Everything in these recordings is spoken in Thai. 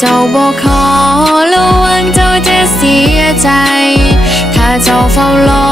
เจ้าบอกขอระวังเจ้าจะเสียใจ ถ้าเจ้าเฝ้ารอ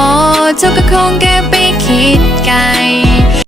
เจ้าก็คงแก่ไปคิดไกล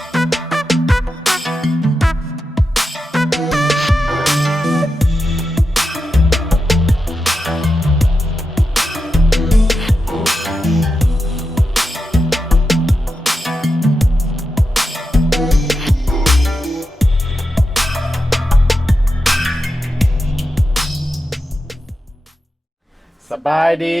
บายดี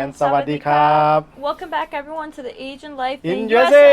and สวัสดีครับ Welcome back, everyone, to the Asian Life in in, USA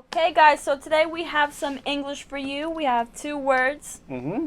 Okay, guys, so today we have some English for you. We have two words. อือหือ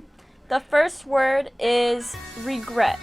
The first word is regret.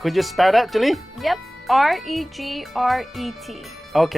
Could you spell that Julie Yep, R E G R E T. โอเค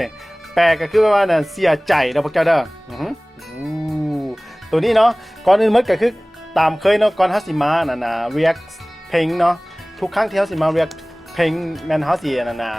แปลก็คือว่าน่ะเสียใจนะพวกเจ้าเด้ออือหืออู้ตัวนี้เนาะก่อนอื่นหมดก็คือตามเคยเนาะก่อนเฮาสิมาน่ะนะ react เพลงเนาะ ทุกครั้งที่เฮาสิมา react เพลงแมนเฮาสิน่นา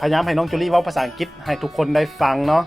พยายามให้น้องจูลี่เว้าภาษาอังกฤษให้ทุกคนได้ฟังเนาะ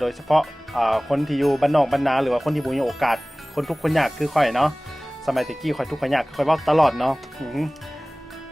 โดยเฉพาะคนที่อยู่บ้านนอกบ้านนาหรือว่าคนที่บ่มีโอกาส คนทุกคนยากคือข่อยเนาะสมัยตะกี้ข่อยทุกข์ข่อยากข่อยเว้าตลอดเนาะ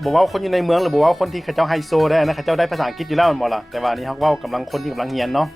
บอกว่าคนอยู่ในเมืองหรือบอกว่าคนที่เขาเจ้าไฮโซได้นะเขาเจ้าได้ภาษาอังกฤษอยู่แล้วมันบ่ล่ะแต่ว่านี้เขาเว่ากำลังคนที่กำลังเรียนเนาะ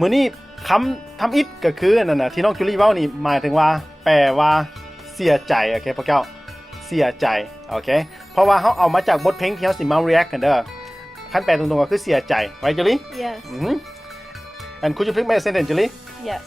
มือนี้คำทำอิดก็คือนั่นน่ะที่น้องจูลี่เว้านี่หมายถึงว่า แปลว่า เสียใจโอเคพวกเจ้าเสียใจโอเคเพราะว่าเขาเอามาจากบทเพลงที่เขาสิมา react กันเด้อขั้นแปลตรงๆก็คือเสียใจไว้จูลี่ Yes, อือ and could you please make a sentence จูลี่ yes.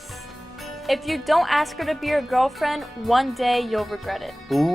If you don't ask her to be your girlfriend, one day you'll regret it. อู้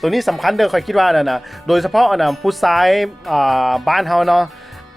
ตัวนี้สำคัญเด้อคอยคิดว่านะนะโดยเฉพาะนะผู้ชายอ่าบ้านเฮาเนาะ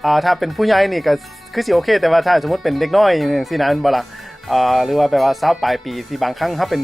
อ่าถ้าเป็นผู้ใหญ่นี่ก็คือสิโอเค แต่ว่าถ้าสมมติเป็นเด็กน้อยอย่างสินั้นบ่ล่ะอ่าหรือว่าแปลว่าสาวปลายปีสิบางครั้งถ้าเป็น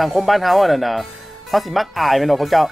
สังคมบ้านเฮาอะน่ะนะเฮาสิมักอายแม่นบ่พวกเจ้า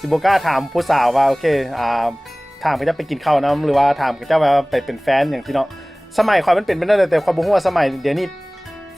สิบ่กล้าถามผู้สาวว่าโอเคอ่าถามเขาจะไปกินข้าวนํหรือว่าถามเขาจะว่าไปเป็นแฟนอย่างที่เนาะสมัยข่อยมันเป็นไปได้แต่ข่อยบ่ฮู้ว่าสมัยเดี๋ยวนี้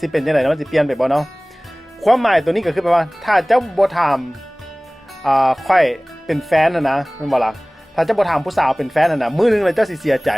สิเป็นจังได๋เนาะมันสิเปลี่ยนไปบ่เนาะความหมายตัวนี้ก็คือแปลว่า ถ้าเจ้าบ่ถามอ่าค่อยเป็นแฟนนะนะแม่นบ่ล่ะถ้าเจ้าบ่ถามผู้สาวเป็นแฟนนะนะมื้อหนึงเลยเจ้าสิเสียใจ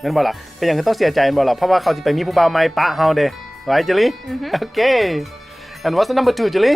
แม่นบ่ล่ะเป็นหยังคือต้องเสียใจแม่นบ่ล่ะเพราะว่าเขาสิไปมีผู้บ่าวใหม่ปะเฮาเด้ right Jelly Mhm. okay and what's the number two Jelly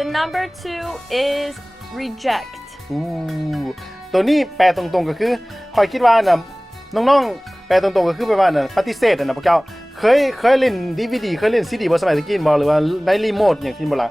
The number two is reject. อู้ตัวนี้แปลตรงๆก็คือค่อยคิดว่านะน้องๆ แปลตรงๆก็คือแปลว่านะปฏิเสธอะนะพวกเจ้า เคยเคยเล่น DVD เคยเล่นซีดีบ่สมัยตะกี้บ่หรือว่าได้รีโมทอย่างที่บ่ล่ะ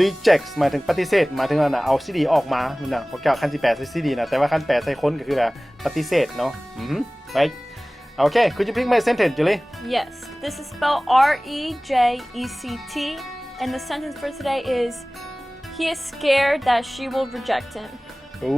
reject หมายถึงปฏิเสธหมายถึงว่านะเอาซีดีออกมานั่นน่ะพวกเจ้าคันสิแปลใส่ซีดีนะแต่ว่าคันแปลใส่คนก็คือแบบปฏิเสธเนาะอือฮึ right okay could you pick my sentence Julie Yes, this is spelled R E J E C T, and the sentence for today is He is scared that she will reject him. อู้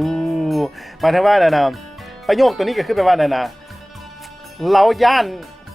หมายถึงว่านะนะประโยคตัวนี้ก็คือแปลว่านะนะเราย่าน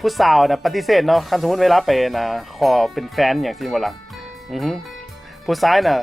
ผู้สาวนะปฏิเสธเนาะคันสมมติเวลาไปนะขอเป็นแฟนอย่างที่บ่ล่ะอือฮึผู้ชายน่ะ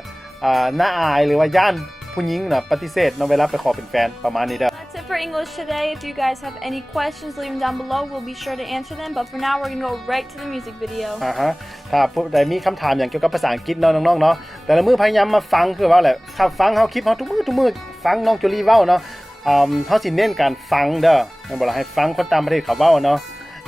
อ่าน่าอายหรือว่าย่าน ผู้หญิงน่ะปฏิเสธเนาะเวลาไปขอเป็นแฟนประมาณนี้เด้อ That's it for English today. If you guys have any questions, leave them down below. We'll be sure to answer them. But for now, we're gonna go right to the music video. อ่าฮะถ้าผู้ใดมีคำถามอย่างเกี่ยวกับภาษาอังกฤษเนาะน้องๆเนาะแต่ละมือพยายามมาฟังคือว่าแหละถ้าฟังเฮาคลิปเฮาทุกมือทุกมือฟังน้องจูลี่เว้าเนาะอ่าเฮาสิเน้นการฟังเด้อแม่นบ่ล่ะให้ฟังคนต่างประเทศเขาเว้าเนาะ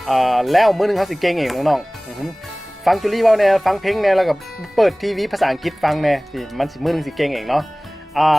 อ่าแล้วมื้อหนึงเฮาสิเก่งเองน้องๆอือฮึฟังจูลี่เว้าแน่ฟังเพลงแน่แล้วก็เปิดทีวีภาษาอังกฤษฟังแน่สิมันสิมื้อหนึงสิเก่งเองเนาะ อ่า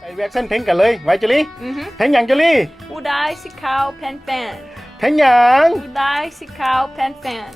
ไปเรียกเส้นเพลงกันเลยไว้จูลี่ Mm-hmm. เพลงหยังจูลี่ Udai si cow pen fan. เพลงหยัง Udai si cow pen fan.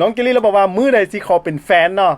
น้องเจลลี่เราบอกว่ามือใดสิขอเป็นแฟนเนาะ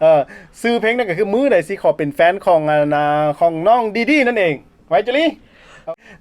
เออซื้อเพลงนั่นก็คือมือใดสิขอเป็นแฟนของอานาของน้องดีดีนั่นเองไว้เจลลี่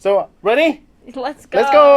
so ready Let's go. let's go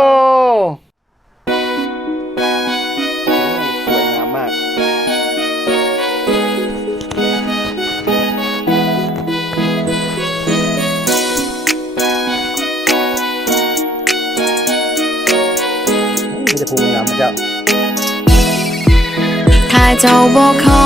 เจ้าบอกขอ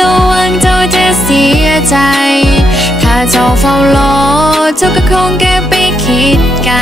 ระวังเจ้าจะเสียใจ ถ้าเจ้าเฝ้ารอเจ้าก็คงแก้ไปคิดไกล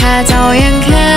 ถ้าเจ้ายังเขิ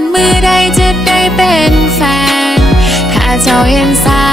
นมือใดจะได้เป็นแฟน ถ้าเจ้ายังสา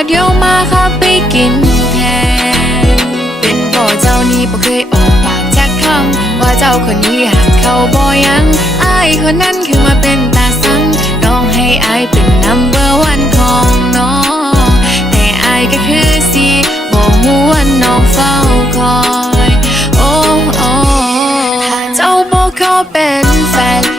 ดโยมมาขับไปกินแทน เป็นบ่เจ้านี้บ่เคยออกปากจากคำว่าเจ้าคนนี้หักเขาบ่ยังอายคนนั้นคือมาเป็นตาสังน้องให้อายเป็น number one แต่อ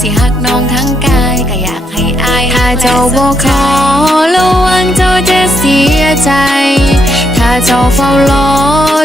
สิหักน้องทั้งกายก็อยากให้อายถ้าเจ้าบ่ขอระวังเจ้าจะเสียใจ ถ้าเจ้าเฝ้ารอ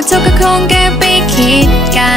เจ้าก็คงแก้ไปคิดไกล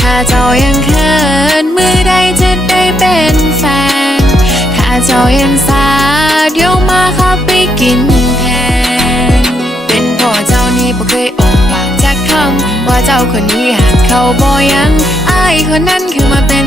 ถ้าเจ้ายังเขินมือใดจะได้เป็นแฟน ถ้าเจ้ายังสาดเดี๋ยวมาขับไปกินแทนเป็นเพ่อเจ้านี่บ่เคยออกปากจากคำว่าเจ้าคนนี้หักเขาบ่ยังอายคนนั้นคือมาเป็น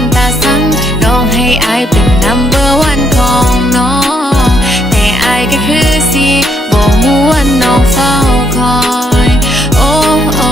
องให้อายเป็นนัมเบอร์วันของน้อง แต่อายก็คือสิบ่ฮู้ว่าน้องเฝ้าคอย โอ้โอ้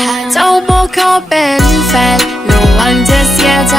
ถ้าเจ้าบ่ขอเป็นแฟนระวังจะเสียใจ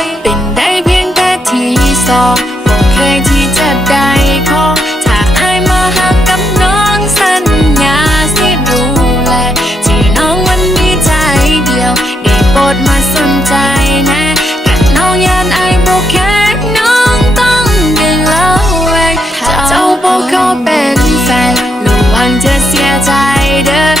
วังจ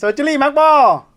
เฮ้โซจูลี่มักบอ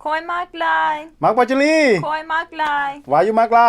Koi maklai. มักบอจูลี่ Koi maklai. วายุมักไล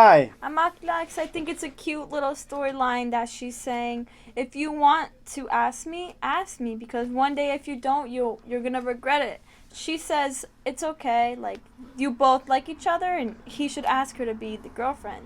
I'm maklai because I think it's a cute little storyline that she's saying. If you want to ask me, ask me because one day if you don't, you'll you're gonna regret it. She says it's okay, like you both like each other, and he should ask her to be the girlfriend.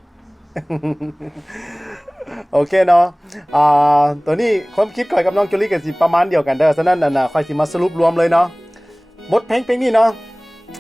โอเคเนาะ อ่า ตัวนี้ความคิดก่อยกับน้องจูลี่ก็สิประมาณเดียวกันเด้อฉะนั้นน่ะนะค่อยสิมาสรุปรวมเลยเนาะ บทเพลงเพลงนี้เนาะ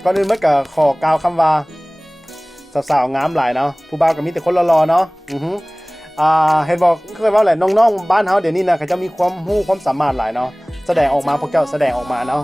ก่อนอื่นมันก็ขอกล่าวคำว่าสาวๆงามหลายเนาะผู้บ่าวก็มีแต่คนรอๆเนาะอือฮึอ่าเห็นบอกเคยว่าแหละน้องๆบ้านเฮาเดี๋ยวนี้นะเขาจะมีความรู้ความสามารถหลายเนาะแสดงออกมาพวกเจ้าแสดงออกมาเนาะ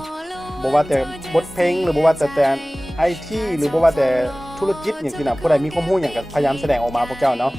บอกว่าแต่บทเพลงหรือบอกว่าแต่แต่ไอทีหรือบอกว่าแต่ธุรกิจอย่างที่น่ะผู้ใดมีความรู้อย่างก็พยายามแสดงออกมาพวกเจ้าเนาะ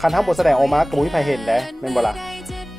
คันทำบทแสดงออกมาก็บ่มีใครเห็นเด้แม่นบ่ล่ะ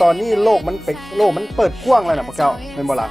ตอนนี้โลกมันเป็นโลกมันเปิดกว้างแล้วนะพวกเจ้าแม่นบ่ล่ะ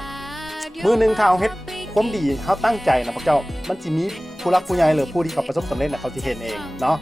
มือหนึงถ้าเอาเฮ็ด ความดีเฮาตั้งใจนะพวกเจ้ามันสิมีผู้รักผู้ใหญ่หรือผู้ที่เขาประสบสำเร็จน่ะเขาสิเห็นเองเนาะ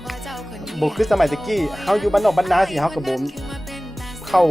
บ่คือสมัยตะกี้เฮาอยู่บ้านนอกบ้านนาสิเฮาก็บ่เข้า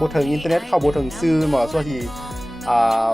บ่ถึงอินเทอร์เน็ตเข้าบ่ถึงสื่อบ่ส่วนที่อ่า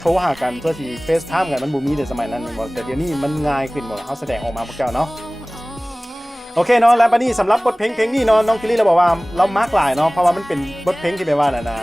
โทรหากันเพื่อที่เฟซไทม์กันมันบูมีแต่สมัยนั้นแม่นบ่แต่เดี๋ยวนี้มันง่ายขึ้นหมดเขาแสดงออกมาพวกเจ้าเนาะโอเคเนาะแล้วบัดนี้สำหรับบทเพลงเพลงนี้เนาะน้องคิลลี่เราบอกว่าเรามากหลายเนาะเพราะว่ามันเป็นบทเพลงที่แปลว่าน่ะนะ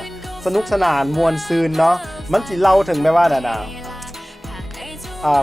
สนุกสนานมวลซืนเนาะมันสิเล่าถึงแบบว่าน่ะนะอ่า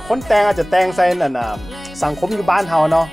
คนแต่งอาจจะแต่งใส่น่ะนะสังคมอยู่บ้านเฮาเนาะ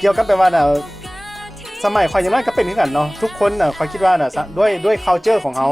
เกี่ยวกับแบบว่าน่ะสมัยข่อยยังน้อยก็เป็นคือกันเนาะทุกคนน่ะข่อยคิดว่าน่ะด้วยด้วย culture ของเฮา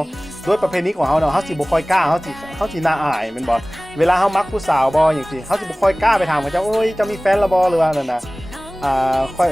ด้วยประเพณีของเฮาเนาะเฮาสิบ่ค่อยกล้าเฮาสิเฮาสิน่าอายแม่นบ่เวลาเฮามักผู้สาวบ่อย่างซี่เฮาสิบ่ค่อยกล้าไปถามเขาเจ้าโอ้ยเจ้ามีแฟนแล้วบ่หรือว่านั่นน่ะอ่าค่อย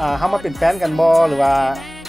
อ่าเฮามาเป็นแฟนกันบ่หรือว่า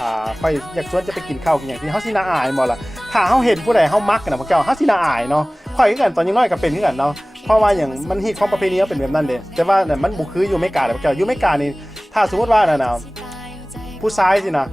อ่าค่อยอยากชวนจะไปกินข้าวกินหยังที่เฮาสิน่าอายบ่ล่ะถ้าเฮาเห็นผู้ใดเฮามักกันน่ะพวกเจ้าเฮาสิน่าอายเนาะ ค่อยกันตอนยังน้อยก็เป็นกันเนาะเพราะว่าอย่างมันฮีตของประเพณีก็เป็นแบบนั้นเด้แต่ว่าน่ะมันบ่คืออยู่อเมริกาเด้อพวกเจ้าอยู่อเมริกานี่ถ้าสมมติว่าน่ะนะผู้ชายสินะ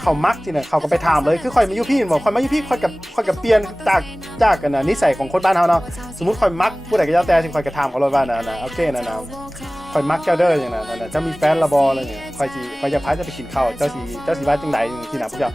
เขามักสินะเขาก็ไปถามเลยคือค่อยมาอยู่พี่บอกค่อยมาอยู่พี่ค่อยกับค่อยกับเปลี่ยนจากจากกันนะนิสัยของคนบ้านเฮาเนาะสมมติค่อยมักผู้ใดก็แล้วแต่สิค่อยก็ถามเขาเลยว่าน่ะนะโอเคน่ะนะคอยมักเจ้าเด้ออย่างนั้นนั่นน่ะจ้ามีแฟนระบออะไรอย่างเงี้ยคอยสิคอยจะพาจะไปกินข้าวเจ้าสีเจ้าสีว่าจังใดที่นะพวกเจ้า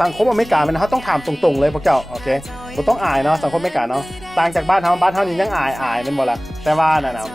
สังคมอเมริกามันเขาต้องถามตรงๆเลยพวกเจ้าโอเคบ่ต้องอายเนาะสังคมอเมริกาเนาะต่างจากบ้านเฮาบ้านเฮานี่ยังอายอายแมันบ่ล่ะแต่ว่านั่นน่ะ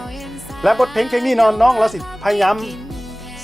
และบทเพลงเพลงนี้นาะน้องเราสิพยายาม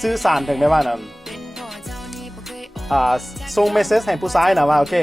สื่อสารถึงได้ว่านะอ่าส่งเมสเซจให้ผู้ชายนะว่าโอเค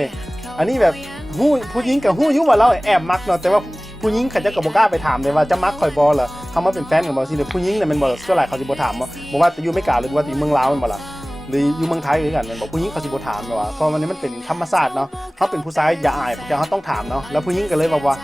อันนี้แบบฮู้ผู้หญิงกับฮู้ยู่ว่าเราแอบมักเนาะแต่ว่าผู้หญิงเขาจะก็บ่กล้าไปถามเลยว่าจะมักข่อยบ่เหรอเขามาเป็นแฟนกันบ่สิเดี๋ยวผู้หญิงเนี่ยมันบ่ส่วนหลายเขาสิบ่ถามบ่าบ่ว่าจะอยู่อเมริกาหรือว่าอยู่เมืองลาวมันบ่ล่ะ หรืออยู่เมืองไทยคือกันมันบอกผู้หญิงเขาสิบ่ถามแบบว่าเพราะมันนี้มันเป็นธรรมชาสติเนาะเขาเป็นผู้ชายอย่าอายเพราะเขาต้องถามเนาะแล้วผู้หญิงก็เลยบอกว่า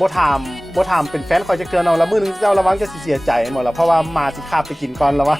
บ่ถามบ่ถามเป็นแฟนข่อยจะเกินเอาแล้วมื้อนึงเจ้าระวังจะสิเสียใจหมดแล้วเพราะว่ามาสิคาบไปกินก่อนแล้วว่า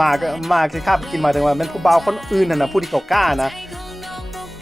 มาก็มาสิคาบไปกินมาถึงว่าเป็นผู้บ่าวคนอื่นน่ะนะผู้ที่เขากล้านะ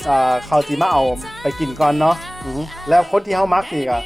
อ่าเขาจีมาเอาไปกินก่อนเนาะอือแล้วคนที่เขามักนี่ก็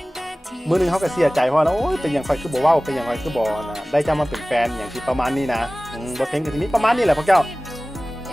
มือหนึงเขาก็เสียใจเพราะว่าโอ้ยเป็นอย่างไรคือบอกว่าเป็นอย่างไรคือบอกนะได้เจ้ามาเป็นแฟนอย่างที่ประมาณนี้นะอืมบทเพลงก็จะมีประมาณนี้แหละพวกเจ้า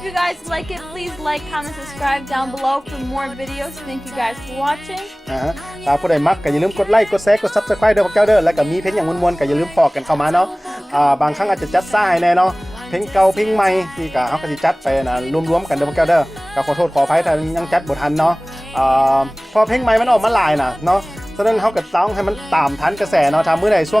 If you guys like it, please like, comment, subscribe down below for more videos. Thank you guys for watching. นะฮะถ้าผู้ใดมักก็อย่าลืมกดไลค์กดแชร์กดซับสไครต์เด้อพวกเจ้าเด้อแล้วก็มีเพลงอย่างมวนๆก็อย่าลืมฟอกกันเข้ามาเนาะอ่าบางครั้งอาจจะจัดซ่าให้แน่เนาะเพลงเก่าเพลงใหม่ที่ก็เขาก็สิจัดไปนะรวมๆกันเด้อพวกเจ้าเด้อก็ขอโทษขออภัยถ้ายังจัดบ่ทันเนาะอ่าพอเพลงใหม่มันออกมาหลายน่ะเนาะ ฉะนั้นเขาก็ต้องให้มันตามทันกระแสเนาะทำเมื่อใดช่ว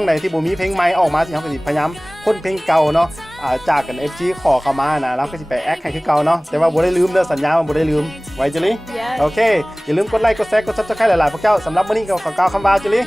งใดที่บ่มีเพลงใหม่ออกมาสิเขาก็สิพยายามค้นเพลงเก่าเนาะอ่าจากกัน FG ขอเข้ามานะแล้วก็สิไปแอคให้คือเก่าเนาะแต่ว่าบ่ได้ลืมเด้อสัญญาว่าบ่ได้ลืมไว้จุลิ Yes. โอเค อย่าลืมกดไลค์กดแชร์กด Subscribe หลายๆพวกเจ้าสำหรับมื้อนี้ก็ขอกล่าวคำว่าจุลิ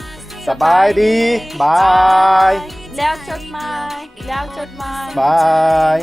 สบายดีบาย Now, Chuck my. Now, Chuck my. บาย